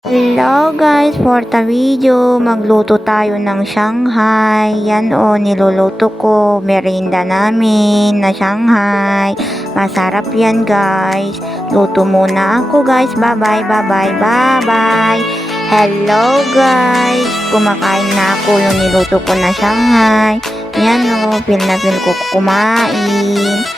Hello guys, for the video, magluto tayo ng Shanghai. Yan o, niluluto ko, merinda namin na Shanghai. Masarap yan guys. Luto muna ako guys. Bye bye, bye bye, bye bye. Hello guys, kumakain na ako yung niluto ko na Shanghai. Yan o, feel na feel ko kumain.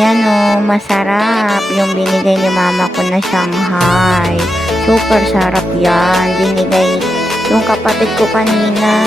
Yan o, masarap yung binigay ni mama ko na Shanghai. Super sarap yan. Binigay yung kapatid ko kanina.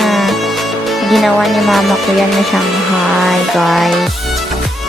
Ginawa ni mama ko yan na Shanghai, guys.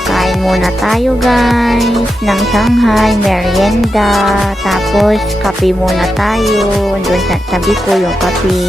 Kain muna tayo, guys, ng Shanghai merienda. Tapos, kape muna tayo. Doon sa tabi ko yung kape.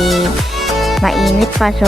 Mainit pa, so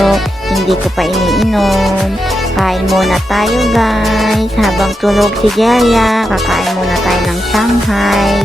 hindi ko pa iniinom. Kain muna tayo, guys. Habang tulog si Jelia, kakain muna tayo ng Shanghai.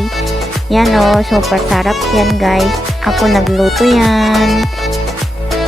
Yan o, super sarap yan guys. Ako nagluto yan.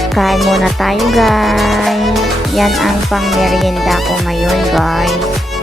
Kain muna tayo guys. Yan ang pang merienda ko ngayon guys.